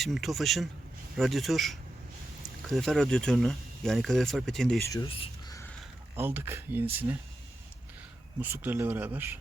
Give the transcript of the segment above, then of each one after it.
Şimdi Tofaş'ın radyatör kalorifer radyatörünü yani kalorifer peteğini değiştiriyoruz. Aldık yenisini. Musluklarla beraber.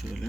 Şöyle.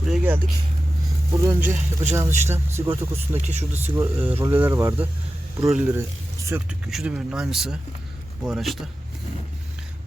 Buraya geldik. Burada önce yapacağımız işlem sigorta kutusundaki şurada sigor, e, vardı. Bu roleleri söktük. Üçü de birbirinin aynısı bu araçta.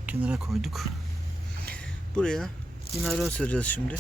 Kenara koyduk. Buraya bir naylon sereceğiz şimdi.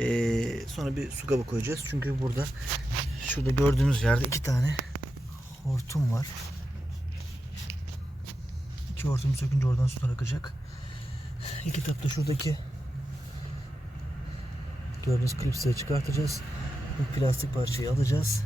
Ee, sonra bir su kabı koyacağız. Çünkü burada şurada gördüğünüz yerde iki tane hortum var. İki hortumu sökünce oradan sular akacak. İki tap da şuradaki gördüğünüz klipsleri çıkartacağız. Bu plastik parçayı alacağız.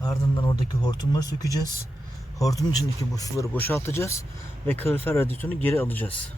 Ardından oradaki hortumları sökeceğiz. Hortumun içindeki bu suları boşaltacağız ve kalorifer radyatörünü geri alacağız.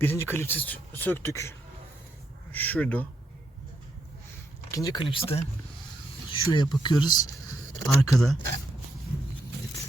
Birinci klipsi söktük. Şuydu. İkinci klipste şuraya bakıyoruz. Arkada. Evet.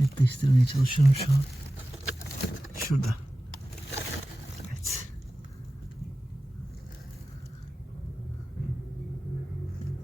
Netleştirmeye çalışıyorum şu an. Şurada. Evet.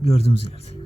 Gördüğümüz yerde.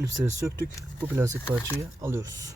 Klipsleri söktük. Bu plastik parçayı alıyoruz.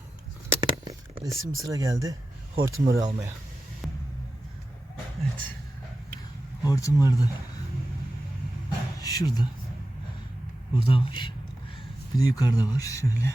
Ve şimdi sıra geldi hortumları almaya. Evet. Hortumları da şurada. Burada var. Bir de yukarıda var. Şöyle.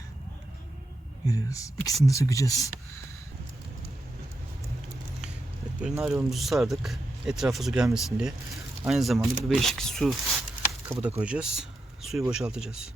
Görüyoruz. İkisini de sökeceğiz. Evet, böyle naylonumuzu sardık. Etrafa su gelmesin diye. Aynı zamanda bir beşik su kabı da koyacağız. Suyu boşaltacağız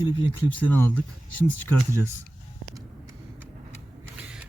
kelepçenin klipslerini aldık. Şimdi çıkartacağız.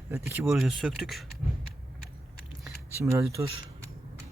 Evet iki boruyu söktük. Şimdi radyatör,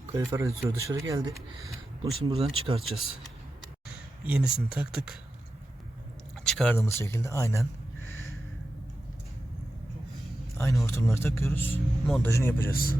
kalifer radyatörü dışarı geldi. Bunu şimdi buradan çıkartacağız. Yenisini taktık. Çıkardığımız şekilde aynen aynı hortumları takıyoruz. Montajını yapacağız.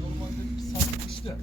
Normalde bir işte.